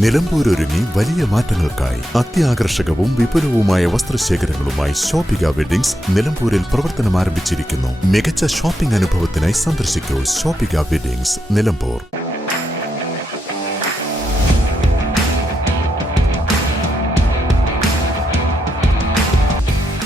നിലമ്പൂരൊരുങ്ങി വലിയ മാറ്റങ്ങൾക്കായി അത്യാകർഷകവും വിപുലവുമായ വസ്ത്രശേഖരങ്ങളുമായി ഷോപ്പിക വെഡിങ്സ് നിലമ്പൂരിൽ പ്രവർത്തനം ആരംഭിച്ചിരിക്കുന്നു. മികച്ച ഷോപ്പിംഗ് അനുഭവത്തിനായി സന്ദർശിക്കൂ Shoppika weddings Nilambur.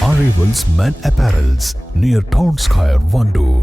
Arrivals Men Apparels near Town Square, Vandoor.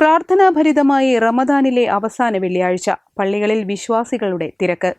പ്രാർത്ഥനാഭരിതമായി റമദാനിലെ അവസാന വെള്ളിയാഴ്ച പള്ളികളിൽ വിശ്വാസികളുടെ തിരക്ക്.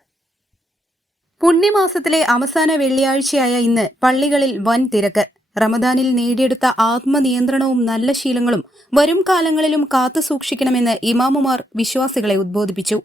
പുണ്യമാസത്തിലെ അവസാന വെള്ളിയാഴ്ചയായ ഇന്ന് പള്ളികളിൽ വൻ തിരക്ക്. റമദാനിൽ നേടിയെടുത്ത ആത്മനിയന്ത്രണവും നല്ല ശീലങ്ങളും വരും കാലങ്ങളിലും കാത്തു സൂക്ഷിക്കണമെന്ന് ഇമാമുമാർ വിശ്വാസികളെ ഉദ്ബോധിപ്പിച്ചു.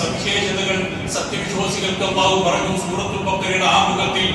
സവിശേഷതകൾ സത്യവിശ്വാസികൾക്ക് പറഞ്ഞു ബക്കറയുടെ ആമുഖത്തിൽ.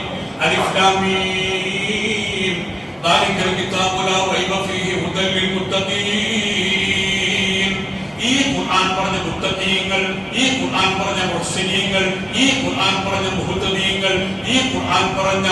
അലിഫ് ലാം മീം. ഫീഹി മുത്തഖീൻ. മുത്തഖീങ്ങൾ ഈ ഖുർആൻ പറഞ്ഞ മുഹ്സിനീങ്ങൾ ഈ ഖുർആൻ പറഞ്ഞ മുഹുദ്ദീയങ്ങൾ ഈ ഖുർആൻ പറഞ്ഞ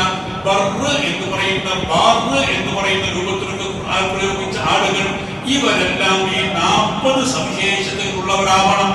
ബർറ് എന്ന് പറയുന്ന ബാറ് എന്ന് പറയുന്ന രൂപത്തിലൊക്കെ ഖുർആൻ പ്രയോഗിച്ച ആളുകൾ ഇവരെല്ലാം ഈ നാൽപ്പത് സവിശേഷതകളുള്ളവരാവണം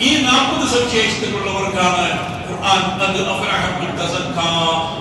ഈ നാൽപ്പത് സവിശേഷതകളുള്ളവർക്കാണ് ഖുർആൻ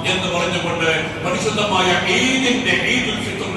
എന്ന് പറഞ്ഞുകൊണ്ട് പരിശുദ്ധമായ ഈദിന്റെ ഈദുൽ ഫിത്ർ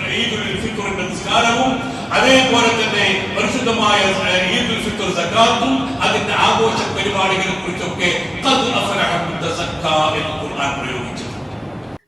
നിസ്കാരവും അതേപോലെ തന്നെ പരിശുദ്ധമായ സക്കാത്തും അതിന്റെ ആഘോഷ പരിപാടികളെ കുറിച്ചൊക്കെ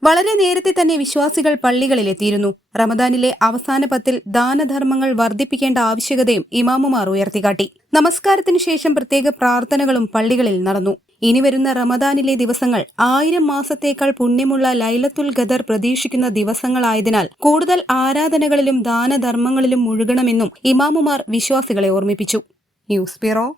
വളരെ നേരത്തെ തന്നെ വിശ്വാസികൾ പള്ളികളിലെത്തിയിരുന്നു. റമദാനിലെ അവസാന പത്തിൽ ദാനധർമ്മങ്ങൾ വർദ്ധിപ്പിക്കേണ്ട ആവശ്യകതയും ഇമാമുമാർ ഉയർത്തിക്കാട്ടി. നമസ്കാരത്തിനു ശേഷം പ്രത്യേക പ്രാർത്ഥനകളും പള്ളികളിൽ നടന്നു. ഇനി വരുന്ന റമദാനിലെ ദിവസങ്ങൾ ആയിരം മാസത്തേക്കാൾ പുണ്യമുള്ള ലൈലത്തുൽ ഖദർ പ്രതീക്ഷിക്കുന്ന ദിവസങ്ങളായതിനാൽ കൂടുതൽ ആരാധനകളിലും ദാനധർമ്മങ്ങളിലും മുഴുകണമെന്നും ഇമാമുമാർ വിശ്വാസികളെ ഓർമ്മിപ്പിച്ചു. News bureau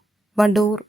Wandoor.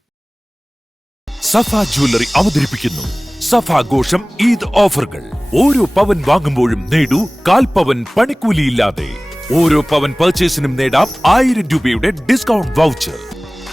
Safa jewellery അവതരിപ്പിക്കുന്നു. സഫ സഫാഘോഷം ഈദ് ഓഫറുകൾ. ഓരോ പവൻ വാങ്ങുമ്പോഴും നേടൂ കാൽ പവൻ പണിക്കൂലിയില്ലാതെ. ഓരോ പവൻ പർച്ചേസിനും നേടാം ആയിരം രൂപയുടെ ഡിസ്കൗണ്ട് വൗച്ചർ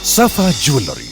സഫ ജ്വല്ലറി.